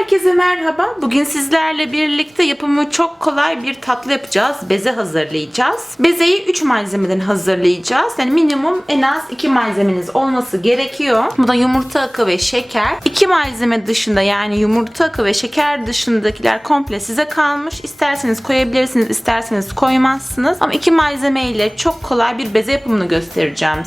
Herkese merhaba. Bugün sizlerle birlikte yapımı çok kolay bir tatlı yapacağız. Beze hazırlayacağız. Bezeyi 3 malzemeden hazırlayacağız. Yani minimum en az 2 malzemeniz olması gerekiyor. Bu da yumurta akı ve şeker. 2 malzeme dışında yani yumurta akı ve şeker dışındakiler komple size kalmış. İsterseniz koyabilirsiniz, isterseniz koymazsınız. Ama 2 malzeme ile çok kolay bir beze yapımını göstereceğim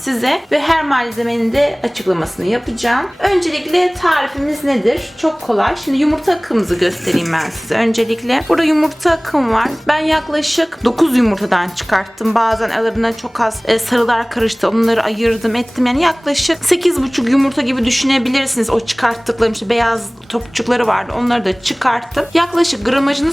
size. Ve her malzemenin de açıklamasını yapacağım. Öncelikle tarifimiz nedir? Çok kolay. Şimdi yumurta akımızı göstereyim ben size. Öncelikle burada yumurta akım var. Ben yaklaşık 9 yumurtadan çıkarttım. Bazen aralarına çok az e, sarılar karıştı. Onları ayırdım ettim. Yani yaklaşık 8,5 yumurta gibi düşünebilirsiniz. O çıkarttıklarım işte beyaz topçukları vardı. Onları da çıkarttım. Yaklaşık gramajını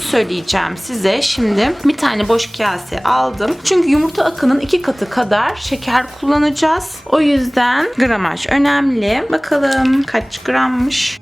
söyleyeceğim size. Şimdi bir tane boş kase aldım. Çünkü yumurta akının iki katı kadar şeker kullanacağız. O yüzden gramaj önemli. Bakalım kaç grammış.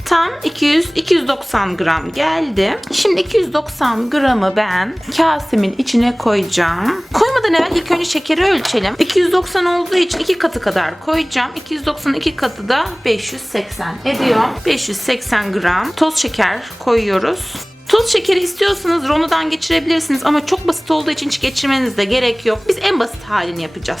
Tam 200 290 gram geldi. Şimdi 290 gramı ben kasemin içine koyacağım. Koymadan evvel ilk önce şekeri ölçelim. 290 olduğu için iki katı kadar koyacağım. 290 iki katı da 580 ediyor. 580 gram toz şeker koyuyoruz. Toz şekeri istiyorsanız rondodan geçirebilirsiniz ama çok basit olduğu için hiç geçirmeniz de gerek yok. Biz en basit halini yapacağız.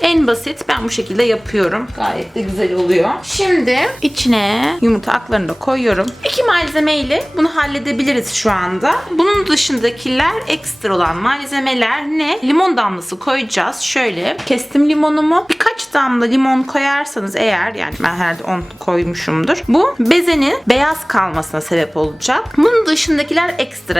En basit ben bu şekilde yapıyorum. Gayet de güzel oluyor. Şimdi içine yumurta aklarını da koyuyorum. İki malzeme ile bunu halledebiliriz şu anda. Bunun dışındakiler ekstra olan malzemeler ne? Limon damlası koyacağız. Şöyle kestim limonumu. Birkaç damla limon koyarsanız eğer yani ben herhalde 10 koymuşumdur. Bu bezenin beyaz kalmasına sebep olacak. Bunun dışındakiler ekstra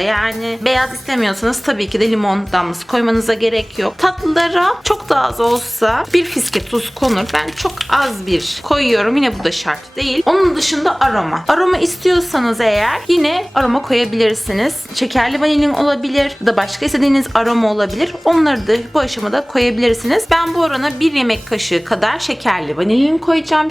yani beyaz istemiyorsanız tabii ki de limon damlası koymanıza gerek yok. Tatlılara çok da az olsa bir fiske tuz konur. Ben çok az bir koyuyorum. Yine bu da şart değil. Onun dışında aroma. Aroma istiyorsanız eğer yine aroma koyabilirsiniz. Şekerli vanilin olabilir ya da başka istediğiniz aroma olabilir. Onları da bu aşamada koyabilirsiniz. Ben bu orana bir yemek kaşığı kadar şekerli vanilin koyacağım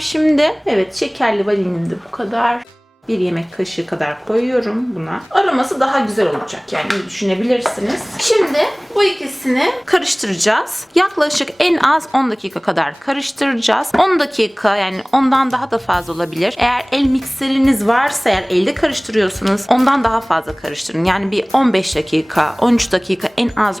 şimdi. Evet şekerli vanilin de bu kadar bir yemek kaşığı kadar koyuyorum buna. Aroması daha güzel olacak yani düşünebilirsiniz. Şimdi bu ikisini karıştıracağız. Yaklaşık en az 10 dakika kadar karıştıracağız. 10 dakika yani ondan daha da fazla olabilir. Eğer el mikseriniz varsa eğer elde karıştırıyorsanız ondan daha fazla karıştırın. Yani bir 15 dakika, 13 dakika en az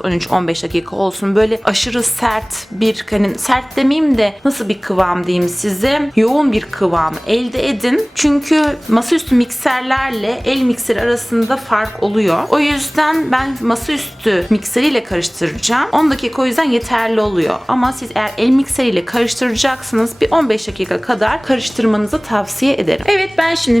13-15 dakika olsun. Böyle aşırı sert bir hani sert demeyeyim de nasıl bir kıvam diyeyim size. Yoğun bir kıvam elde edin. Çünkü masaüstü mikserlerle el mikseri arasında fark oluyor. O yüzden ben masaüstü mikseriyle karıştıracağım. 10 dakika o yüzden yeterli oluyor. Ama siz eğer el mikseriyle karıştıracaksınız bir 15 dakika kadar karıştırmanızı tavsiye ederim. Evet ben şimdi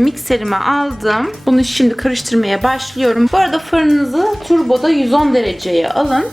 mikserimi aldım. Bunu şimdi karıştırmaya başlıyorum. Bu arada fırınınızı turboda 110 dereceye alın.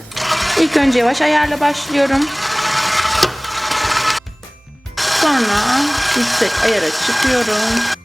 İlk önce yavaş ayarla başlıyorum. Sonra yüksek ayara çıkıyorum.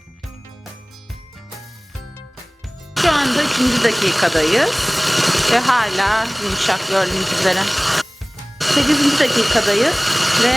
Şu anda 3. dakikadayız. Ve hala yumuşak gördüğünüz üzere. 8. dakikadayız. Ve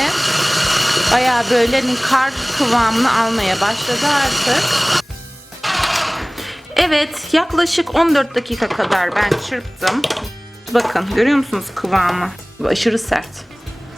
bayağı böyle hani kar kıvamını almaya başladı artık. Evet yaklaşık 14 dakika kadar ben çırptım. Bakın görüyor musunuz kıvamı? Aşırı sert.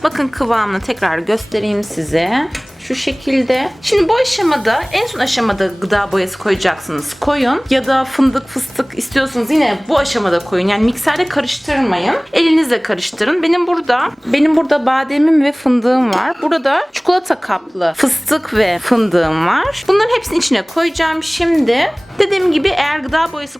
Bakın kıvamını tekrar göstereyim size. Şu şekilde. Şimdi bu aşamada en son aşamada gıda boyası koyacaksınız. Koyun ya da fındık fıstık istiyorsanız yine bu aşamada koyun. Yani mikserde karıştırmayın. Elinizle karıştırın. Benim burada benim burada bademim ve fındığım var. Burada çikolata kaplı fıstık ve fındığım var. Bunların hepsini içine koyacağım şimdi. Dediğim gibi eğer gıda boyası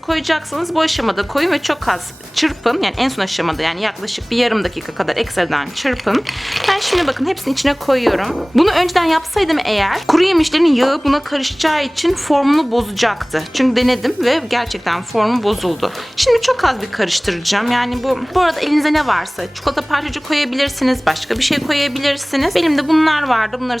koyacaksanız bu aşamada koyun ve çok az çırpın. Yani en son aşamada yani yaklaşık bir yarım dakika kadar ekstradan çırpın. Ben şimdi bakın hepsini içine koyuyorum. Bunu önceden yapsaydım eğer kuru yemişlerin yağı buna karışacağı için formunu bozacaktı. Çünkü denedim ve gerçekten formu bozuldu. Şimdi çok az bir karıştıracağım. Yani bu bu arada elinize ne varsa çikolata parçacığı koyabilirsiniz. Başka bir şey koyabilirsiniz. Benim de bunlar vardı. Bunları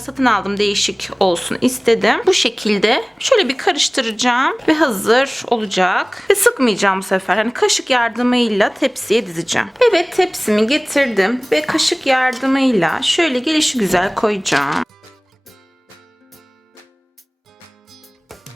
satın aldım. Değişik olsun istedim. Bu şekilde şöyle bir karıştıracağım ve hazır olacak. Ve sıkmayacağım bu sefer. Hani kaşık yardımıyla tepsiye dizeceğim. Evet tepsimi getirdim ve kaşık yardımıyla şöyle gelişi güzel koyacağım.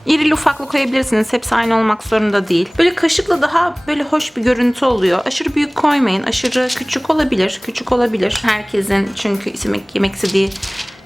İrili ufaklı koyabilirsiniz. Hepsi aynı olmak zorunda değil. Böyle kaşıkla daha böyle hoş bir görüntü oluyor. Aşırı büyük koymayın. Aşırı küçük olabilir. Küçük olabilir. Herkesin çünkü yemek, yemek istediği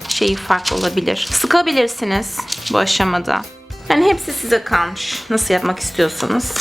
şeyi farklı olabilir. Sıkabilirsiniz bu aşamada. Yani hepsi size kalmış. Nasıl yapmak istiyorsanız.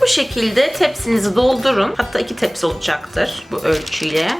Bu şekilde tepsinizi doldurun. Hatta iki tepsi olacaktır bu ölçüyle.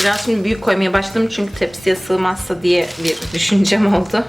Biraz şimdi büyük koymaya başladım çünkü tepsiye sığmazsa diye bir düşüncem oldu.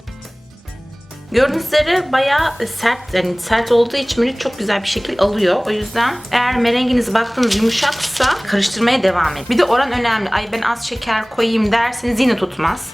Gördüğünüz üzere bayağı sert, yani sert olduğu için böyle çok güzel bir şekil alıyor. O yüzden eğer merenginiz baktığınız yumuşaksa karıştırmaya devam edin. Bir de oran önemli. Ay ben az şeker koyayım derseniz yine tutmaz.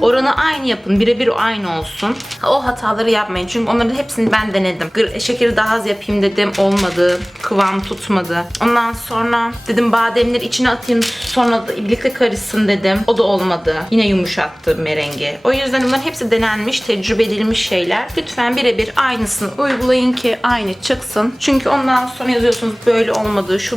Oranı aynı yapın. Birebir aynı olsun. O hataları yapmayın. Çünkü onların hepsini ben denedim. Gır- Şekeri daha az yapayım dedim. Olmadı. Kıvam tutmadı. Ondan sonra dedim bademleri içine atayım. Sonra da birlikte karışsın dedim. O da olmadı. Yine yumuşattı merengi. O yüzden bunların hepsi denenmiş, tecrübe edilmiş şeyler. Lütfen birebir aynısını uygulayın ki aynı çıksın. Çünkü ondan sonra yazıyorsunuz böyle olmadı. Şu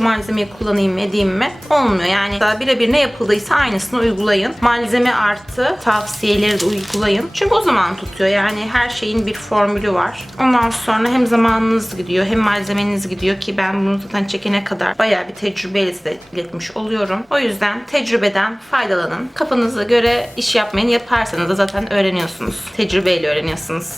malzemeyi kullanayım edeyim mi? Olmuyor. Yani birebir ne yapıldıysa aynısını uygulayın. Malzeme artı tavsiyeleri de uygulayın. Çünkü o zaman tutuyor. Yani her şeyin bir formülü var. Ondan sonra hem zamanınız gidiyor hem malzemeniz gidiyor ki ben bunu zaten çekene kadar bayağı bir tecrübeyle size iletmiş oluyorum. O yüzden tecrübeden faydalanın. Kafanıza göre iş yapmayın. Yaparsanız da zaten öğreniyorsunuz. Tecrübeyle öğreniyorsunuz.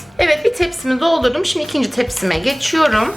Evet bir tepsimi doldurdum. Şimdi ikinci tepsime geçiyorum.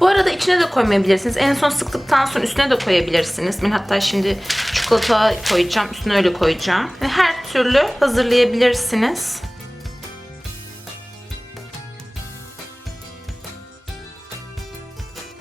Bu arada içine de koymayabilirsiniz. En son sıktıktan sonra üstüne de koyabilirsiniz. Ben hatta şimdi çikolata koyacağım. Üstüne öyle koyacağım. Her türlü hazırlayabilirsiniz.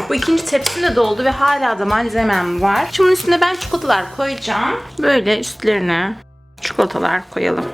Bu ikinci tepsim de doldu ve hala da malzemem var. Şimdi üstüne ben çikolatalar koyacağım. Böyle üstlerine çikolatalar koyalım.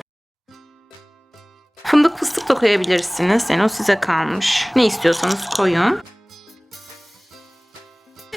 Fındık fıstık da koyabilirsiniz. Yani o size kalmış. Ne istiyorsanız koyun.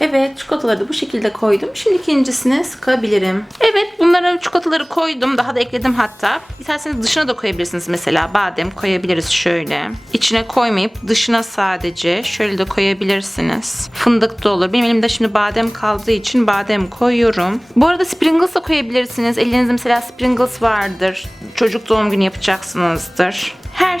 Evet çikolataları da bu şekilde koydum. Şimdi ikincisini sıkabilirim. Evet bunlara çikolataları koydum. Daha da ekledim hatta. İsterseniz dışına da koyabilirsiniz mesela. Badem koyabiliriz şöyle. İçine koymayıp dışına sadece şöyle de koyabilirsiniz. Fındık da olur. Benim elimde şimdi badem kaldığı için badem koyuyorum. Bu arada sprinkles da koyabilirsiniz. Elinizde mesela sprinkles vardır. Çocuk doğum günü yapacaksınızdır. Her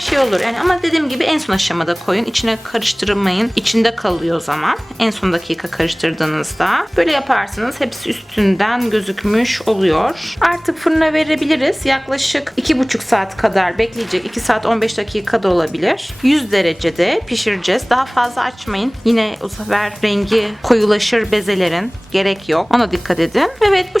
şey olur. Yani ama dediğim gibi en son aşamada koyun. İçine karıştırmayın. İçinde kalıyor o zaman. En son dakika karıştırdığınızda. Böyle yaparsınız. Hepsi üstünden gözükmüş oluyor. Artık fırına verebiliriz. Yaklaşık 2,5 saat kadar bekleyecek. 2 saat 15 dakika da olabilir. 100 derecede pişireceğiz. Daha fazla açmayın. Yine o sefer rengi koyulaşır bezelerin. Gerek yok. Ona dikkat edin. Evet bu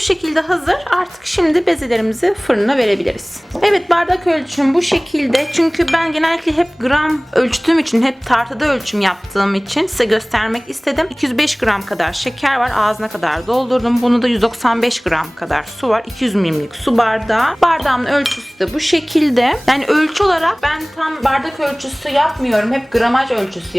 şekilde hazır. Artık şimdi bezelerimizi fırına verebiliriz. Evet bardak ölçüm bu şekilde. Çünkü ben genellikle hep gram ölçtüğüm için, hep tartıda ölçüm yaptığım için size göstermek istedim. 205 gram kadar şeker var. Ağzına kadar doldurdum. Bunu da 195 gram kadar su var. 200 milimlik su bardağı. Bardağımın ölçüsü de bu şekilde. Yani ölçü olarak ben tam bardak ölçüsü yapmıyorum. Hep gramaj ölçüsü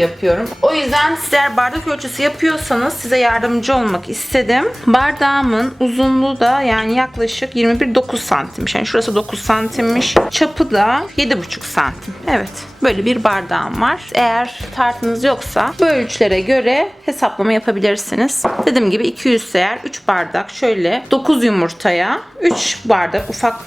yapıyorum. O yüzden siz eğer bardak ölçüsü yapıyorsanız size yardımcı olmak istedim. Bardağımın uzunluğu da yani yaklaşık 21-9 santimmiş. Yani şurası 9 santimmiş. Çapı da 7,5 santim. Evet. Böyle bir bardağım var. Eğer tartınız yoksa bu ölçülere göre hesaplama yapabilirsiniz. Dediğim gibi 200 eğer 3 bardak şöyle 9 yumurtaya 3 bardak ufak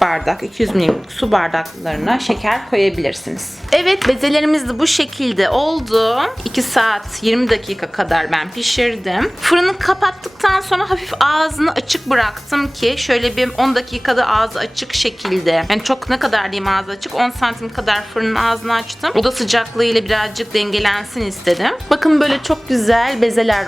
bardak 200 milimlik su bardaklarına şeker koyabilirsiniz. Evet bezelerimiz de bu şekilde oldu. 2 saat 20 dakika kadar ben pişirdim. Fırını kapattıktan sonra hafif ağzını açık bıraktım ki şöyle bir 10 dakikada ağzı açık şekilde. Yani çok ne kadar diyeyim ağzı açık 10 santim kadar fırının ağzını açtım. Oda sıcaklığıyla birazcık dengelensin istedim. Bakın böyle çok güzel bezeler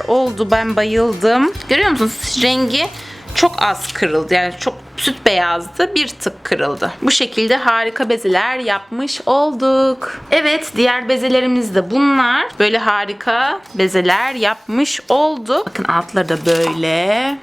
oldu. Ben bayıldım. Görüyor musunuz? Rengi çok az kırıldı. Yani çok süt beyazdı. Bir tık kırıldı. Bu şekilde harika bezeler yapmış olduk. Evet diğer bezelerimiz de bunlar. Böyle harika bezeler yapmış oldu. Bakın altları da böyle.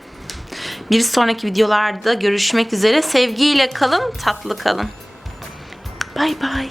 Bir sonraki videolarda görüşmek üzere. Sevgiyle kalın, tatlı kalın. Bay bay.